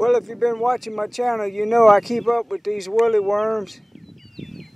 Well, if you've been watching my channel, you know I keep up with these woolly worms.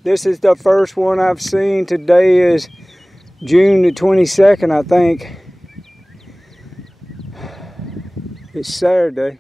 This is the first one I've seen. Today is June the 22nd, I think. It's Saturday.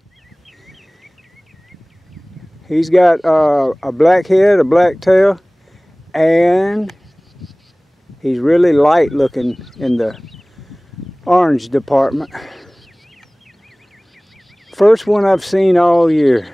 He's got uh, a black head, a black tail, and he's really light looking in the orange department. First one I've seen all year.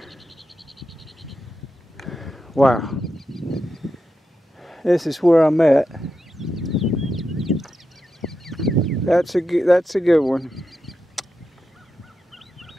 Wow. This is where I'm at. That's a that's a good one.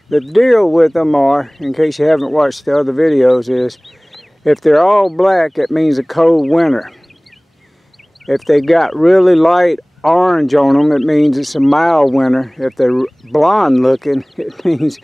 The deal with them are, in case you haven't watched the other videos, is if they're all black, it means a cold winter. If they got really light orange on them, it means it's a mild winter. If they're blonde looking, it means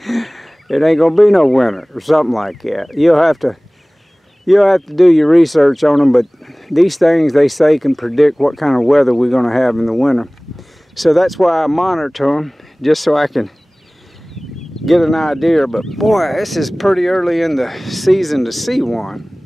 it ain't gonna be no winter or something like that. You'll have to you'll have to do your research on them, but these things they say can predict what kind of weather we're gonna have in the winter. So that's why I monitor them, just so I can get an idea. But boy, this is pretty early in the season to see one.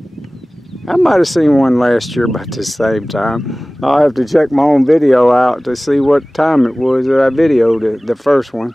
I might have seen one last year about the same time. I'll have to check my own video out to see what time it was that I videoed the first one.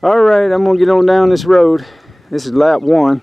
All right, I'm gonna get on down this road. This is lap one.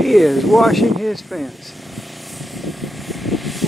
He is washing his fence.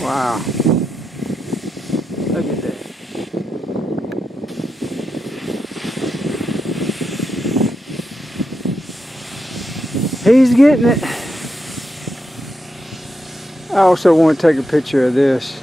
Wow. Look at that. He's getting it. I also want to take a picture of this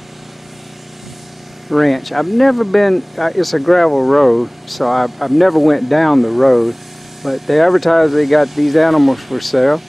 ranch. I've never been, it's a gravel road, so I've, I've never went down the road, but they advertise they got these animals for sale,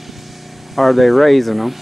or they raising them,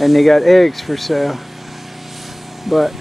and they got eggs for sale. But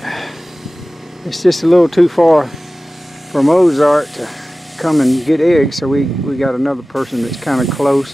it's just a little too far from Ozark to come and get eggs so we we got another person that's kind of close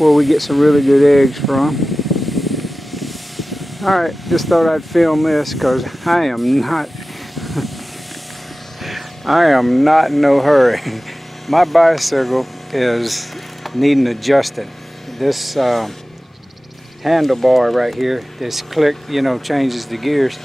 where we get some really good eggs from. All right just thought I'd film this because I am not I am not in no hurry. My bicycle is needing adjusting. This uh, handlebar right here this click you know changes the gears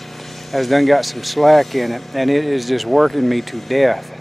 has done got some slack in it and it is just working me to death.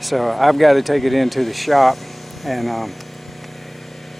So I've got to take it into the shop and um,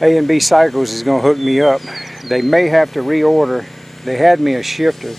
A&B Cycles is going to hook me up. They may have to reorder. They had me a shifter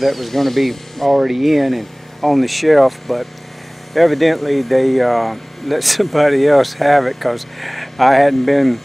that was going to be already in and on the shelf but evidently they uh, let somebody else have it because I hadn't been,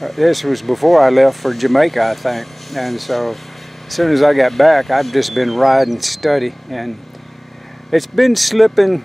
uh, this was before I left for Jamaica I think and so as soon as I got back, I've just been riding steady and it's been slipping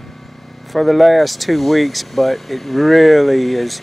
for the last two weeks, but it really is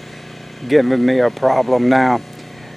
giving me a problem now.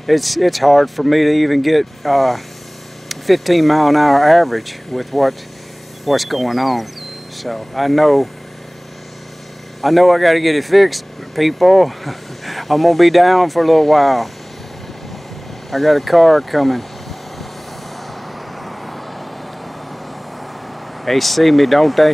It's it's hard for me to even get uh, 15 mile an hour average with what what's going on. So I know I know I got to get it fixed, people. I'm gonna be down for a little while. I got a car coming. They see me, don't they?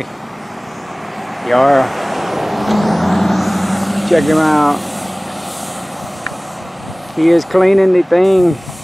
Yeah. Check him out. He is cleaning the thing.